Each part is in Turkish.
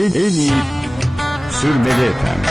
En, en iyi sürmeli efendim.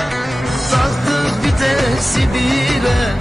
Sardık vitesi bire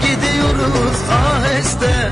Gidiyoruz aheste.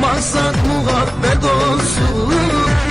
Maksat muhabbet olsun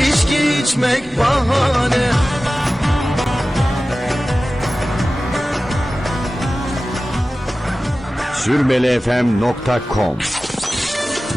İçki içmek bahane. Sürmelifm.com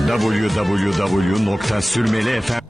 www.sürmelifm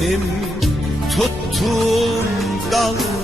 Benim tuttuğum dalga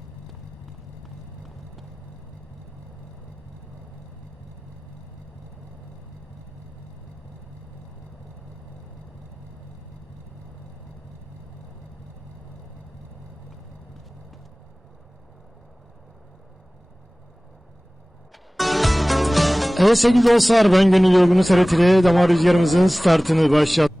18 All ben Gönül Yorgun'u TRT'de damar rüzgarımızın startını başlattı.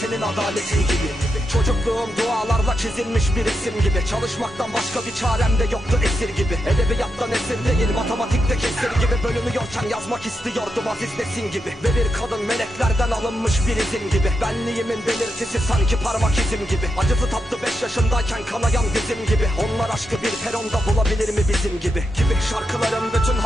Senin adaletin gibi. Çocukluğum dualarla çizilmiş bir resim gibi. Çalışmaktan başka bir çarem de yoktu esir gibi. Edebiyattan esir değil matematikte kesir gibi. Bölünüyorken yazmak istiyordum Aziz Nesin gibi. Ve bir kadın meleklerden alınmış bir izin gibi. Benliğimin belirtisi sanki parmak izim gibi. Acısı tattı 5 yaşındayken kanayan bizim gibi. Onlar aşkı bir peronda bulabilir mi bizim gibi? Gibi şarkılarım bütün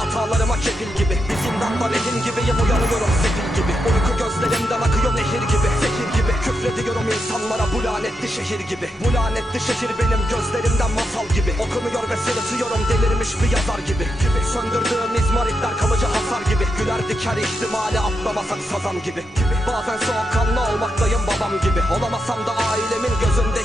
hatalarıma kefil gibi. Bir zindanda rehin gibiyim uyanıyorum sefil gibi. Uyku gözlerimden akıyor nehir gibi. Zehir gibi küfrediyorum insanlara bu lanetli şehir gibi. Bu lanetli şehir benim gözlerimden masal gibi. Okunuyor ve sırıtıyorum delirmiş bir yazar gibi. Gibi Söndürdüğüm izmaritler kalıcı hasar gibi. Güler diker ihtimali atlamasak sazan gibi gibi. Bazen soğukkanlı olmaktayım babam gibi. Olamasam da ailemin gözünde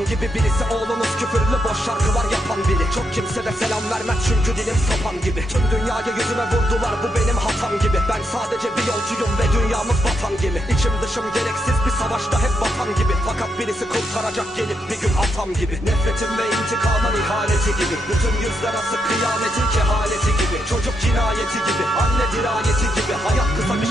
adam gibi Birisi. Oğlunuz küfürlü boş şarkılar yapan biri. Çok kimse de selam vermez çünkü dilim sapan gibi. Tüm dünyaya yüzüme vurdular bu benim hatam gibi. Ben sadece bir yolcuyum ve dünyamız vatan gibi. İçim dışım gereksiz bir savaşta hep vatan gibi. Fakat birisi kurtaracak gelip bir gün atam gibi. Nefretim ve intikamın ihaneti gibi. Bütün yüzler asık kıyametin kehaleti gibi. Çocuk cinayeti gibi Anne dirayeti gibi. Hayat kısa bir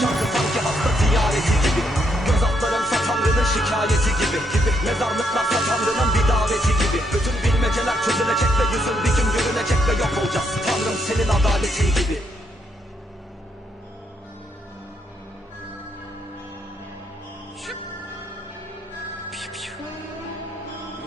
şarkı sanki hasta ziyareti gibi. Göz altlarımsa Tanrı'nın şikayeti gibi. Gibi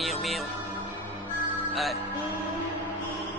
Mio mio. Ay.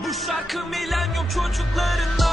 Bu şarkı milenyum çocuklarına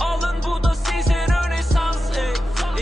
Alın bu da size rönesans ey.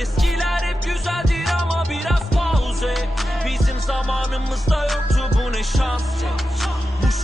Eskiler hep güzeldir ama biraz pauze Bizim zamanımızda yoktu bu ne şans ey.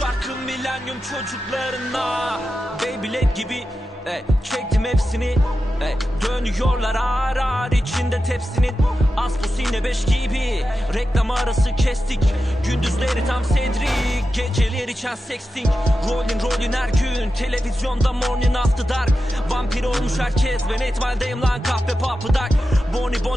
Şarkı milenyum çocuklarına. Beyblade gibi e, Çektim hepsini. E, Dönüyorlar ağır ağır içinde tepsinin. Aspos yine beş gibi. Reklam arası kestik. Gündüzleri tam Cedric Geceleri çen sexting. Rolling rolling her gün Televizyonda morning after dark. Vampir olmuş herkes Ben etmaldeyim lan kahpe papıdak Bonnie bon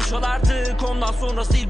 çalardık Ondan sonra sil